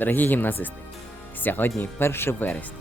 Дорогі гімназисти, сьогодні 1 вересня,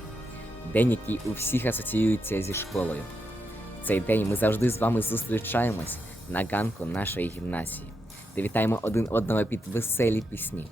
день, який у всіх асоціюється зі школою. Цей день ми завжди з вами зустрічаємось на ганку нашої гімназії, де вітаємо один одного під веселі пісні.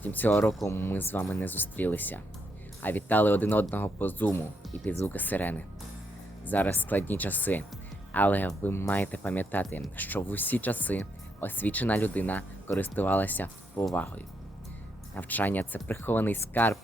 Втім, цього року ми з вами не зустрілися, а вітали один одного по зуму і під звуки сирени. Зараз складні часи, але ви маєте пам'ятати, що в усі часи освічена людина користувалася повагою. Навчання це прихований скарб,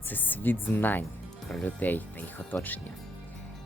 це світ знань про людей та їх оточення.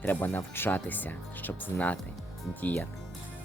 Треба навчатися, щоб знати, діяти,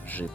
жити.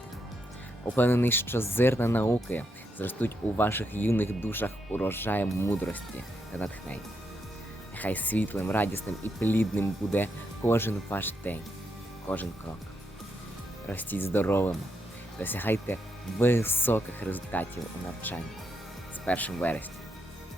Упевнений, що зерна науки зростуть у ваших юних душах урожаєм мудрості та натхнення. Нехай світлим, радісним і плідним буде кожен ваш день, кожен крок. Ростіть здоровими, досягайте високих результатів у навчанні з 1 вересня.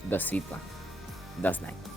До світла, до знань.